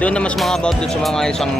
doon na mas mga about doon sa mga isang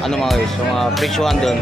ano mga guys, sa mga presyohan doon.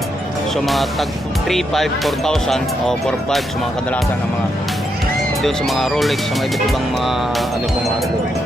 So mga tag 3,500, 4,000 o 4,500 sa mga kadalasan ng mga doon sa mga Rolex, sa mga iba't ibang mga ano pong mga Rolex.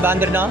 500 na?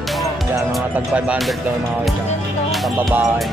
Yan, mga tag 500 daw mga guys. Pang babae.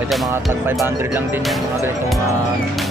Ito mga tag 500 lang din yan, mga ganitong mga,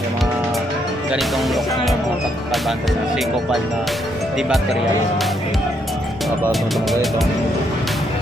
yung mga ganitong look na mga tag 500 na Seiko 5 na di battery yan. About mo itong ganito.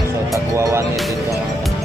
So tagwa 180 ito.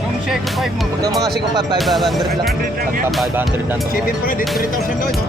Yung Seiko 5 mo. Ito mga Seiko 5, 500 lang. Tagpa 500 lang ito. 7 pa rin, 3,000 daw ito.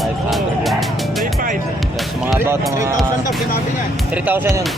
500 lang. 3.5. Yan, so mga about ng mga 3,000 daw sinabi niyan. 3,000 yun.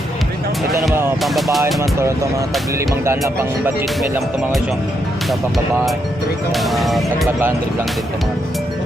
Ito naman, oh, pang babae naman to. Ito mga taglilimang daan lang, pang budget meal lang ito mga isyo. Ito pang babae. Ito mga tag 500 lang din ito mga.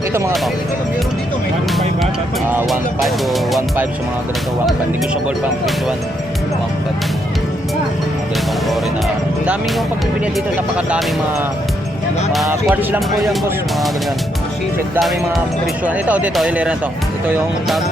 Ito mga to. Meron dito, may 1.5 ata. Ah, 1.5 o 1.5 sa mga ganito. 1.5. Negotiable pang presyohan. 1.5. Ganitong ore na. Ang daming yung pagpipilian dito. Napakadaming mga mga quartz lang po yan boss. Mga ganyan. Ang daming mga presyohan. Ito, dito. Ilera to. Ito yung tag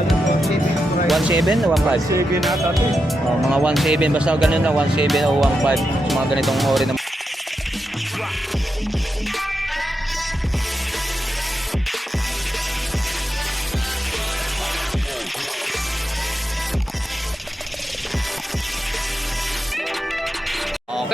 1.7 o 1.5. 7 ata ito. Oh, mga 1.7 basta ganun na 1.7 o 1.5 sa mga ganitong ori na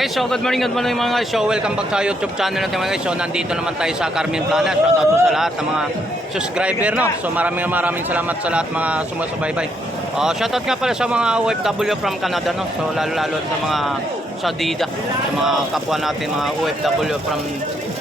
Okay, so good morning, good morning mga guys. So welcome back sa YouTube channel natin mga guys. So nandito naman tayo sa Carmen Plana. Shout out po sa lahat ng mga subscriber no. So maraming maraming salamat sa lahat mga sumusubaybay. Uh, shout out nga pala sa mga OFW from Canada no. So lalo lalo sa mga sa Dida, sa mga kapwa natin mga OFW from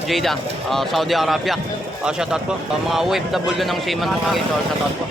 Jeddah, uh, Saudi Arabia. Uh, shout out po. Uh, mga OFW ng Seaman mga guys. So shout out po.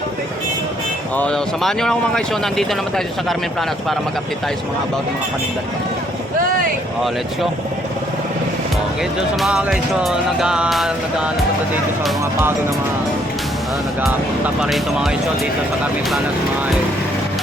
Oh, samahan lang ako mga guys. So nandito naman tayo sa Carmen Planas para mag-update tayo sa mga about mga kanindan. Oh, let's go. Okay, dyan sa mga guys, so nag nag nagpunta dito sa mga bago na mga uh, nagpunta pa rito mga guys, so dito sa Carmen Planas mga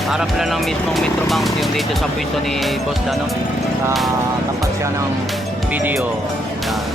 harap lang ng mismong Metro Bank yung dito sa pwesto ni Boss Dano. Sa tapat siya ng video. Yan.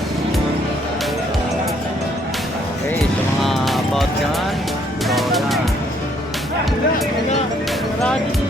Okay, so mga about yan. So, yan.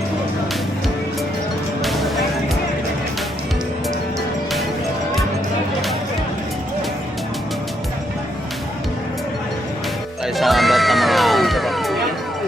Tayo sa about ng mga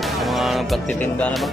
sa mga pagtitinda na ba?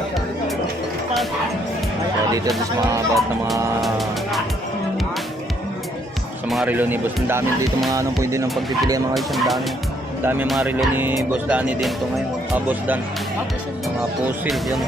So, dito sa mga about ng mga sa mga relo ni Boss. Ang dami dito mga ano pwede ng pagpipilian mga isang dami. Ang dami mga relo ni Boss Danny din to ngayon. Ah, Boss Dan. Mga fossil yan.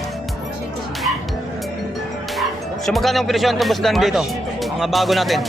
So magkano ang presyo nito Boss Dan dito? Mga bago natin.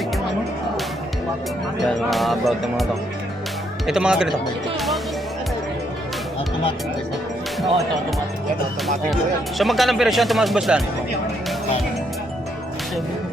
Yan, mga about ng mga to. Ito mga ganito. Automatic. Oo, ito automatic. Ito, automatic po yan. So magkano ang presyo nito Mas Boss Dan?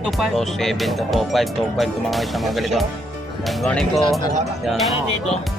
2.5. To 7 to 5 to 5 to mga isang mga ganito. Yan, morning ko. Yan.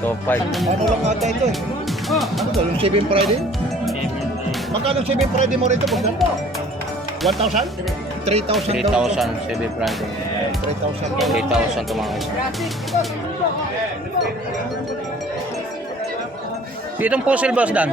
To 5. Ano lang ata ito eh? Ano to, yung 7 Friday? Magkano 7 Friday mo rito, Bogdan? 1,000? 3,000 daw. 3,000 CB Friday. 3,000 daw. 3,000 to mga isang. Itong puzzle boss Dan.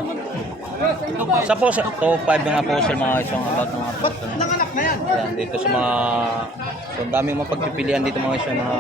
Sa puzzle, to 5 mga puzzle mga isang about mga puzzle. yan? Yan, dito sa mga so daming mga pagpipilian dito mga isang mga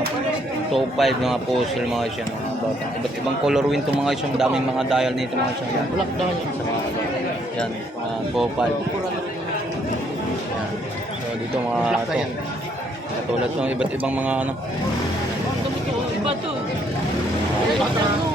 top 5 mga puzzle mga isang mga about iba't ibang color win to mga isang daming mga dial nito mga isang yan. Black daw yan. Sa mga yan, mga go 5. Yan. So dito mga to. Katulad ng iba't ibang mga ano Iba to. tag top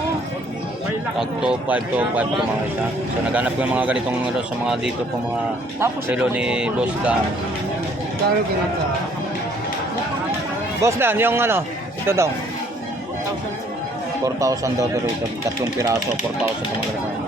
5 top 5 to mga isa. So naghanap ko yung mga ganitong ano, sa mga dito po mga relo ni Boss Dan. Boss Dan, yung ano, ito daw. 4,000 daw to rito. Tatlong piraso, 4,000 to mga ganito.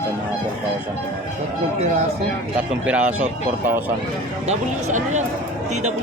Ito mga 4,000 to mga isa. Tatlong piraso. Tatlong piraso, 4,000. W sa ano yan? TW.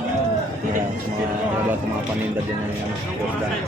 Yan, sa mga ito mga paninda din ng ano, Boss Dan.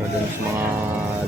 So dun sa mga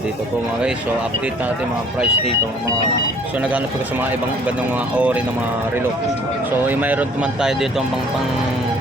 dito po mga guys, so update natin mga price dito mga so naghanap ko sa mga ibang iba ng mga ori ng mga relo. So yung mayroon naman tayo dito ang pang, pang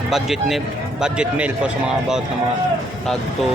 budget ni budget meal po sa mga about ng mga tag to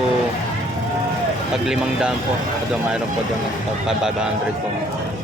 tag limang daan po. Ito mayroon po doon tag 500 po.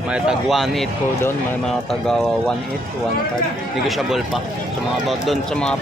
May tag 1.8 po doon, may mga tag uh, 1.8, 1.5. Negotiable pa. So mga about doon sa mga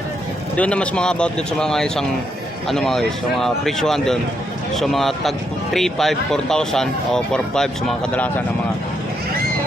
doon naman sa mga about doon sa mga isang ano mga guys, sa mga presyohan doon. So mga tag 3.5, 4,000 o 4.5 sa mga kadalasan ng mga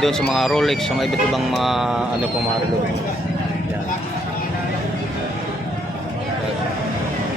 doon sa mga Rolex, sa mga iba't ibang mga ano po mga relo. Yan.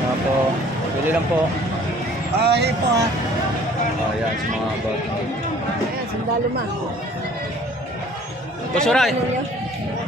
Yan po. Bili lang po. Ay, po ha. Oh, yan sa mga about. Ayan, sundalo ma. Basuray.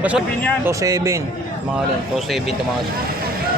Basuray. 2.7. Mga doon, 2.7 to mga.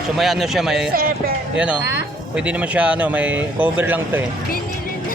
So may ano siya, may yan oh. Pwede naman siya ano, may cover lang to eh. 2.7.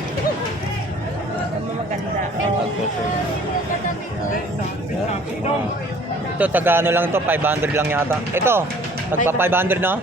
Ito, taga ano lang to, 500 lang yata. Ito, tagpa 500 na.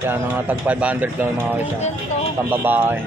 Yan, mga tag 500 lang mga isa. Pambabae.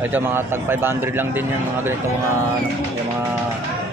Ito, mga tag 500 lang din yan, mga ganito mga, ano, yung mga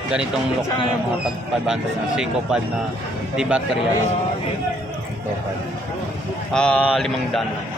ganitong look na mga tag 500 na. Seiko 5 na di battery lang. Ito, 5. Ah, limang dan. So,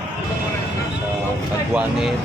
tag 1 8.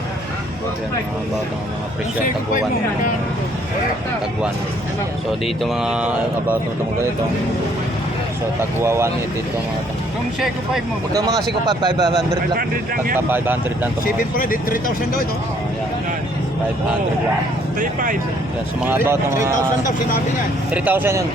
Yan, mga about ang mga presyo tag 1 tag 1. So dito mga about ng mga ganito. So tagwa 1 dito mga to. Kung Seiko 5 mo, Pagka mga siko pa 500 lang. Tagpa 500 lang to. mga- 7 Friday, 3,000 daw ito. Oh, yan. 500 lang. 3.5. Yan, so mga about ng mga 3,000 daw sinabi niyan. 3,000 yun.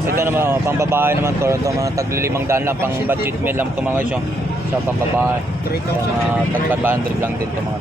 Ito naman, oh, pang babae naman to. Ito mga taglilimang daan lang, pang budget meal lang to mga isyo. So pang babae. So, mga tag 500 lang din to mga.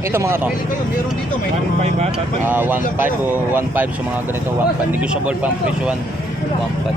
Ito mga to. Meron dito. May 1.5 ata. Ah, 1.5 o 1.5 sa mga ganito, 1.5. Negotiable pa ang presyohan. 1.5.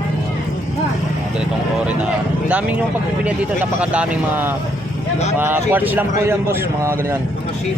Mga ganitong ori na. Daming yung pagpipili dito, napakadaming mga mga quartz lang po yan, boss. Mga ganyan.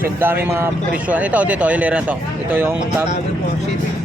Ang daming mga presyohan. Ito, dito, ilera to. Ito yung tag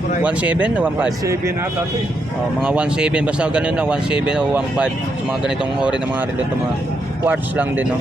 1.7 o 1.5. 7 ata to eh. Oh, mga 1.7 basta ganun na 1.7 o 1.5 sa mga ganitong ori ng mga relo to mga quartz lang din no.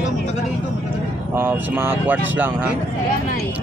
Oh, sa mga quartz lang ha.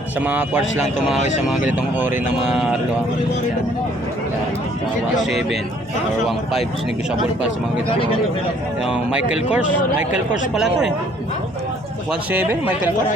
Sa mga quartz lang to mga sa mga ganitong ori ng mga relo. ha. Yan. Yan. Mga 1.7 or 1.5 so negotiable pa sa mga ori. Yung Michael Kors, Michael Kors pala to eh. 1.7 Michael Kors.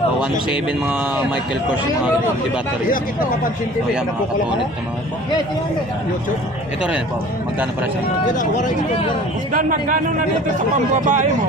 Oh, 1.7 mga Michael Kors mga di battery. Kita Oh, TV. yan mga kapulit na mga ito. YouTube. Ito rin po. Magkano para siya? Kita. Dan, magkano na dito sa pambabae mo?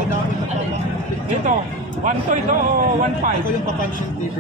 Dito, 1 to ito o 1.5? Ako yung papansin TV.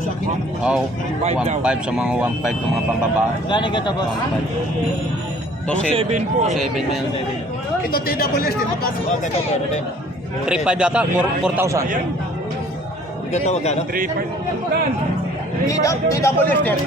Sa akin yung Oh, Five daw. 1.5 sa mga 1.5 ng mga pambabae. Gano'n ka tapos? 1.5. 2.7 po. 7 yan. Ito TWS din. Magkano? 3.5 yata, 4 4,000. Ito magkano? 3.5. Dan, TWS din.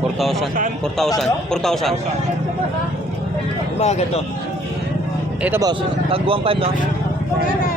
4,000. 4,000. 4,000. Mga ganito. Ito boss, tag 1.5 no?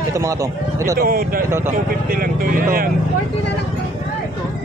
Ito mga to. Ito ito, to. Ito to. 250 lang to. Ito. Yan. 40 na lang.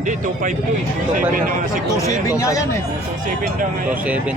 Hindi, 2.5 to eh. 2.5 2.7 lang. na siguro. 2.7 niya yan eh. 2.7 daw ngayon. 2.7.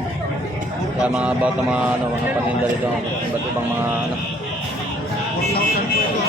Kaya mga about ng mga ano, mga paninda dito, iba't ibang mga ano. 4,000 po ito.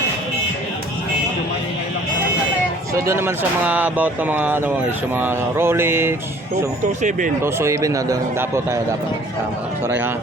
So doon naman sa mga about ng mga ano mga sa mga Rolex, so, 2.7. So, so even na doon, dapo tayo, dapo. Tama. Sorry ha.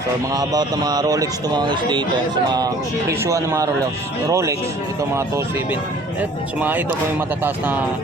So, mga about ng mga Rolex to mga guys dito, sa mga presyuhan ng mga Rolex, Rolex, ito mga 2.7. Eh, sa mga ito po yung matataas na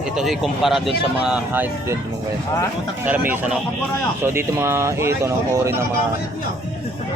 ito ikumpara doon sa mga high din mo guys. Sa no? So, dito mga ito ng ori ng mga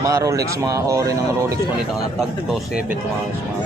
mga Rolex, mga ori ng Rolex po nito, na tag 2.7 mga mga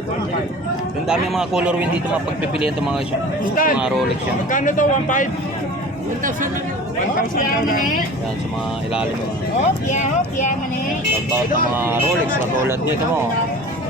2.7. Yung dami mga color wheel dito mapagpipilian itong mga guys, mga Rolex yan. Magkano to? 1.5? 1,000 daw na. Yan sa mga ilalim mo. Hop, ya, hop, ya, mani. About ang mga Rolex katulad nito mo.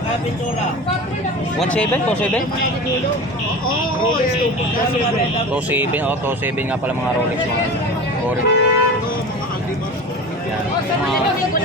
1.7? 2.7? 2.7, oh, 2.7 nga pala mga Rolex mga Rolex. Yan.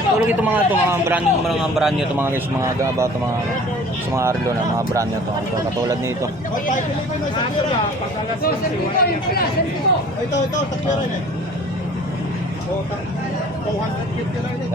Tulog ito mga ito, mga brand new, mga brand new ito mga guys, mga about ito, mga sa mga relo na, mga brand new ito. Ito, katulad nito. Ito, ito, takyaran eh. O, ta- 250 lang ito.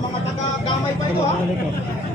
Mga taga-gamay pa ito ha.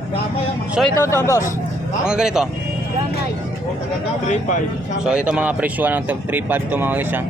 Gamay ang mga So ito, ito, boss. Mga ganito. Ganay. taga-gamay. 3.5. So ito mga presyo ng 3.5 ito mga guys ha.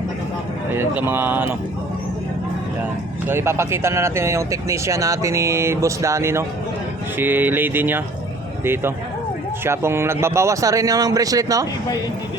Ito mga ano. Yan. So ipapakita na natin yung technician natin ni Boss Danny no. Si lady niya dito. Siya pong nagbabawas na rin yung mga bracelet, no?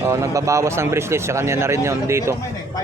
Oh, nagbabawas ng bracelet sa kanya na rin yon dito.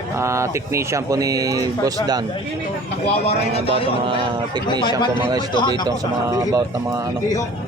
Ah, technician po ni Boss Dan. Na About ng mga technician po mga guys dito sa mga about ng mga ano,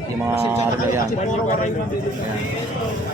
yung mga ano yan. Ayan.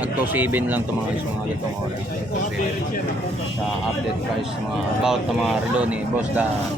Tag 2.7 lang to mga guys, mga ito mga guys. 2.7. Sa update price mga about ng mga relo ni Boss. Ayan.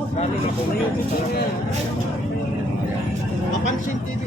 Mapansin TV.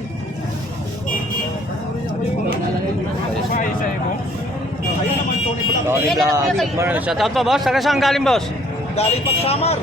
Ayun naman Tony Vlog. Tony Vlog. Good morning. Shout out po boss. Taga saan galing boss? Galing pagsamar.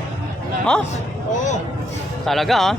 Oh? Oo. Talaga ah.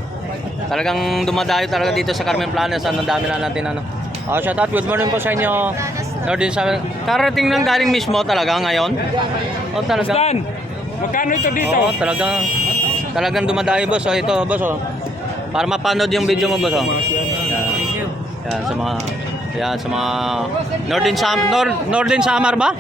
Talagang dumadayo talaga dito sa Carmen Planas. Ang dami na natin ano. Oh, shout out. Good morning po sa inyo. Nordin sa Karating lang galing mismo talaga ngayon. Oh, talaga. Dan, magkano ito dito? Oo, talagang talagang dumadayo boss. Oh, ito boss oh. Para mapanood yung video mo boss oh. Yan. Yan sa mga Yan sa mga Northern Sam Nor Northern Samar ba?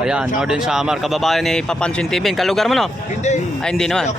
Ayan, Northern Samar, kababayan ni Papansin TV. Kalugar mo no? Hindi. Ay hindi naman.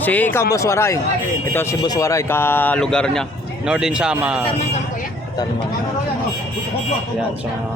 Si ikaw Boss Waray. Ito si Boss Waray, kalugar niya. Northern Samar. Tarman. Yan mga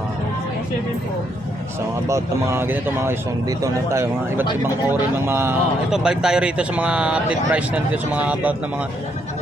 So about the mga ganito mga isong dito na tayo mga iba't ibang ori ng mga ito balik tayo rito sa mga update price na dito sa mga about ng mga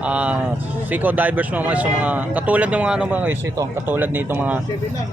ah Seco divers mga isong mga katulad ng mga ano mga guys ito katulad nito mga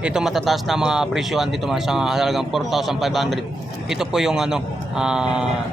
ito matataas na mga presyohan dito mga sa halagang 4,500 ito po yung ano ah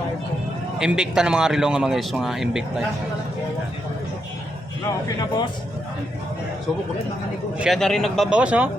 Invicta ng mga relo nga mga guys mga Invicta No, okay na boss. Siya na rin nagbabawas no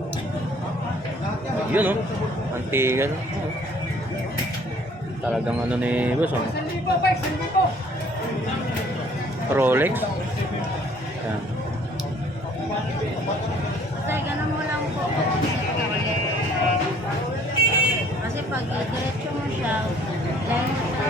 yun oh. Antiga no? talagang ano ni boss oh. Rolex yan Tay, ganun mo lang po. Kasi pag diretso mo siya, dahil mo siya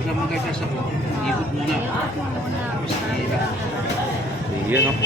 Huwag maganda sa ikot muna. Iikot mo muna. Yun oh.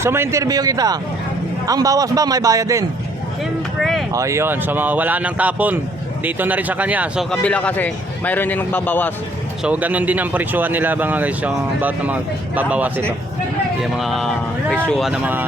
So may interview kita. Ang bawas ba may bayad din? Siyempre. Ayun, so mga wala nang tapon. Dito na rin sa kanya. So kabila kasi mayroon din nagbabawas. So ganun din ang presyohan nila mga guys yung about na mga babawas ito. Yung mga presyohan ng mga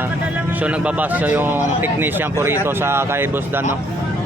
so nagbabas so yung technician po rito sa kay Boss Dan no.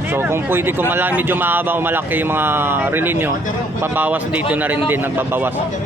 So kung pwede kung malaki medyo mahaba o malaki yung mga relay nyo, babawas dito na rin din nagbabawas. Ayan,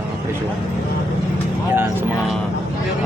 mga presyohan. Yan sa mga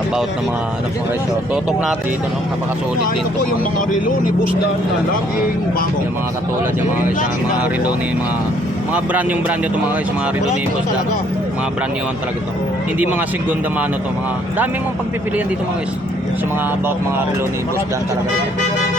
about ng mga ano po guys. So tutok natin dito no, napakasulit din to. yung mga relo ni Busdan na laging bago. Yung mga katulad yung mga guys, yung mga relo ni mga mga brand yung brand nyo to mga guys, mga relo ni Boss Dan. Mga brand new talaga to. Hindi mga segunda mano to, mga daming mga pagpipilian dito mga guys. Sa mga about mga relo ni Boss Dan talaga.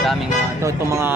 Daming mga ito ito mga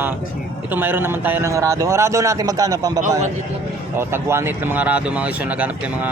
ito mayroon naman tayo ng rado. Ang rado natin magkano pang babae? Oh, tag 1.8 lang mga rado mga guys, yung naghanap kayo mga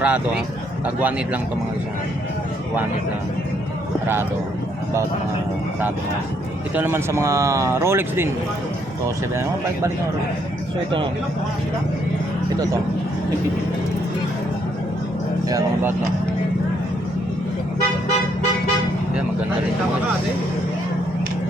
rado. ah. Tag 1.8 lang to mga guys. 1.8 lang. Rado. About mga rado mga. Ito naman sa mga Rolex din. So, sabi na, oh, balik balik na Rolex. So, ito no. Ito to. Ayan, mga ba't no. Ayan, maganda rin. ito.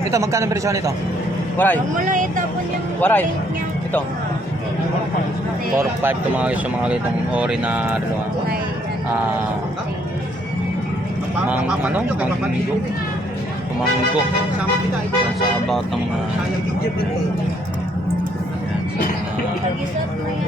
Ito, magkano presyo nito? Waray. Mo lang itapon yung Waray. Ito. 4 5 to mga guys, yung mga itong ori na ano. ah. Ano. Ah, mang ano, manggo. Tumanggo. Yan sa about ng yan.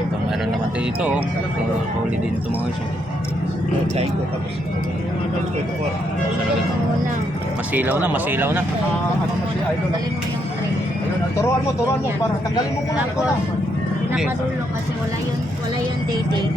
ito, meron naman dito oh. So, huli din ito mga oh. Lang. Masilaw na, masilaw na. ano na. Tanggalin mo yung tray. Ayun, Turuan mo, turuan mo. Para tanggalin mo muna ito lang. Tapos, pinakadulo kasi wala yun, wala yun dating.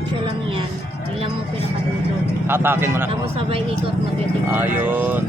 Diretso lang yan. Ilang mo pinakadulo. Hatakin mo na. Tapos sabay ikot mo titignan. Ayun.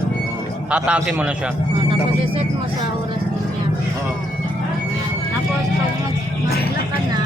Hatakin mo na siya. Ah, tapos iset mo sa oras niya. Oo. Ayan. Tapos pag mag mag-lock ka na,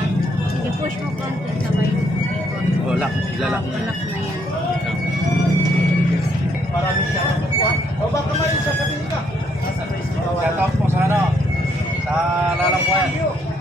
sige push mo konti sabay ikot. Wala, Ah, lock na yan. Maraming salamat po. O baka may sasabihin ka. Shout out po sa ano, sa lalangkuan.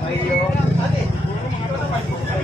Ayun. Ate.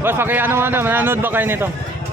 Boss, paki ano nga daw, manonood ba kayo nito?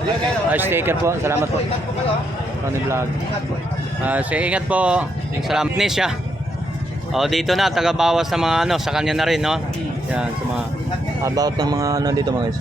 Yan, yan. Ay, sticker po. Salamat po. Ah. Tony Vlog. Ah, sige, ingat po. Salamat ni siya. Oh, dito na taga-bawas sa mga ano, sa kanya na rin, no? Yan, sa mga about ng mga ano dito mga guys.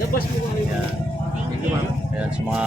Yan. Thank you. Ayan, sa mga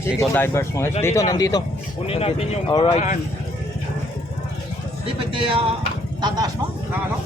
Seiko divers mga guys. Dito, nandito. Kunin natin yung Alright. Di ba kaya tataas mo? Na ano?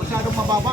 Masyadong mababa.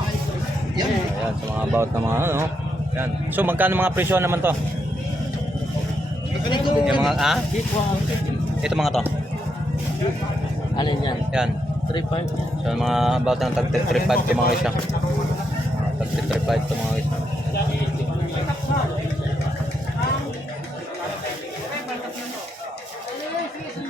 Yan. Ayan, sa mga about na mga ano. Yan. So, magkano mga presyo naman to? Yung mga, ah? Ito mga to. Alin yan? Yan. 3.5 yan. So, mga about ng tag 35 to mga isa. Tag 35 to mga isa.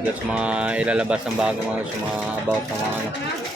Yan, that's mga ilalabas ng bago mga sa mga about ng mga ano.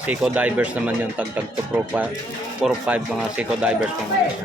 Seiko divers naman yung tag tag to pro 5 mga Seiko divers mga isa.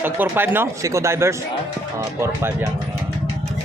Tag 45 no? Seiko divers? Ah, 45 yan mga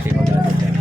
Seiko divers yan.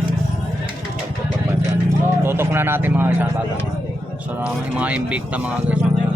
Tag to 45 yan. So, tutok na natin mga isa bago. So, mga Invicta mga guys mga yun.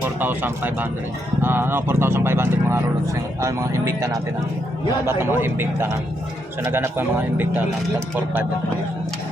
4,500. Ah, no, 4,500 mga Rolex ah, mga Invicta natin. Ah. Mga ba't mga Invicta ha. So, naganap ko yung mga Invicta na tag 45 na ito.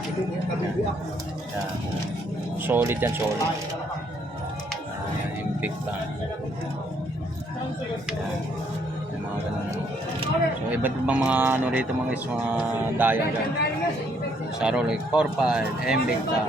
Yan. Yan. Solid yan, solid. Ayan, Invicta. Yan. Yung mga ganun. So, iba't ibang mga ano rito mga is mga daya dyan. Sa Rolex 45, Invicta.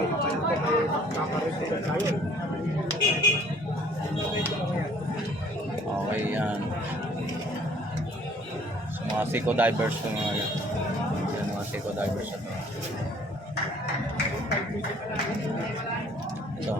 Okay, yan. Sa mga Seiko divers yung mga yan. Yan, mga Seiko divers ito. Ito.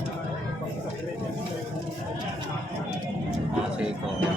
Mga Seiko. yan.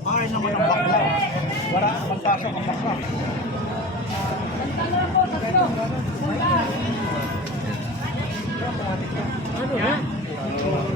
Ay naman ang bakla. Wala ang pasok ang bakla.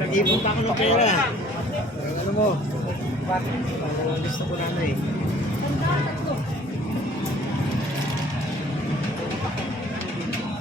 Nag-ipon pa ako ng pera. Ano mo? Gusto ko na ano eh.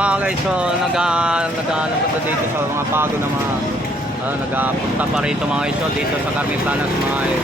Mga guys, so nag nag punta dito sa mga bago na mga uh, nagapunta pa rito mga guys, so dito sa Carmen Planas mga eh,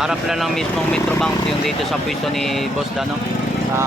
harap lang ng mismong Metro Bank yung dito sa pwesto ni Boss Dano sa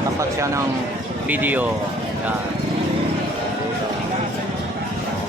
tapat siya ng video yan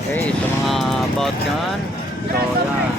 okay sa mga about yan so yan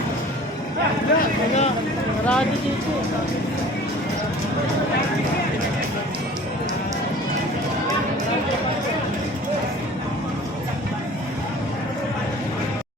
Marami dito.